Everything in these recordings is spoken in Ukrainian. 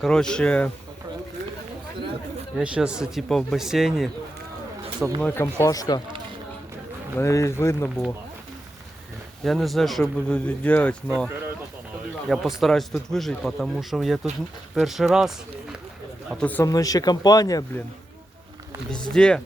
Короче, я сейчас типа в бассейне. Со мной компашка. Мене видно було. Я не знаю, я буду делать, но я постараюсь тут выжить, потому что я тут перший раз. А тут со мной еще компания, блин. Везде.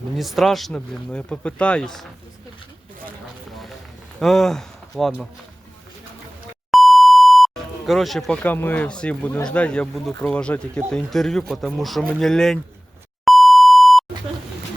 Мне страшно, блин, но я попытаюсь. Ах, ладно. Короче, пока мы все будем ждать, я буду провожать какие-то интервью, потому что мне лень.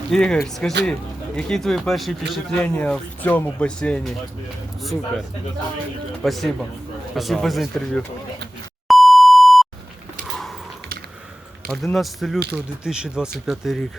Ігор, скажи, які твої перші впечатлення в цьому басейні? Супер. Спасибо. Спасибо за інтерв'ю. 11 лютого 2025 рік.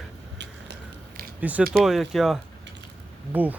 Після того, як я був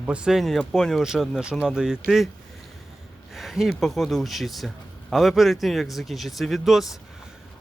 в басейні, я зрозумів ще одне, що треба йти і походу вчитися. Але перед тим як закінчиться відос,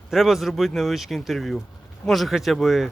треба зробити невеличке інтерв'ю. Може хоча б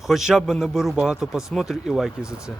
хоча б наберу багато просмотрів і лайків за це.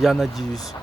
Я надіюсь.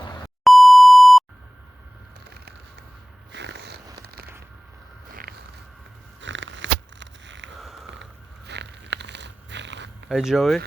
Hey Joey,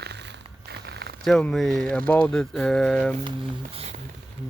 tell me about the um,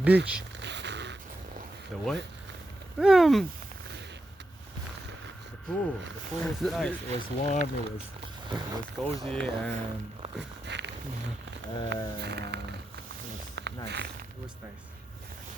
beach. The what? Um, The pool. The pool was nice. It was warm. It was it was cozy and uh, it was nice. It was nice.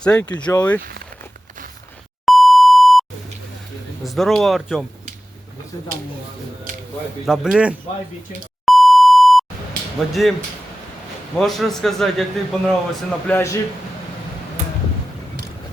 thank you, Joey. Здорово, Артем. Да блин. Вадим, можешь рассказать, как ты понравился на пляже?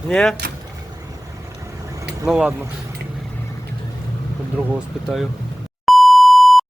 Не? Ну ладно. Тут другого спитаю.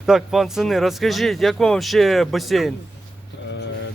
Так, пацаны, расскажите, як вам вообще бассейн?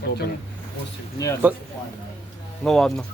Добре. Ні, Та- Ну ладно.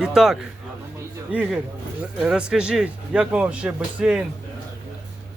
Итак, Игорь, р- расскажи, як вам вообще бассейн?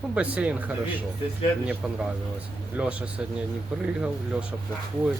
Ну, бассейн хорошо. Мне понравилось. Леша сегодня не прыгал, Леша плохой.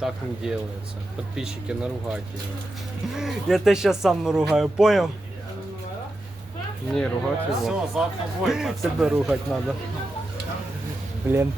Так не делается. Подписчики наругать его. Я тебя сейчас сам наругаю, понял? Не, ругать его. завтра бой. Тебе ругать надо. Блин.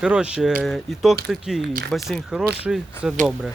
Короче, итог такий, басейн хороший, все добре.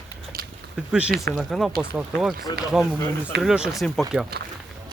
Підпишіться на канал, поставте лайк. З вами був Леша, всім пока.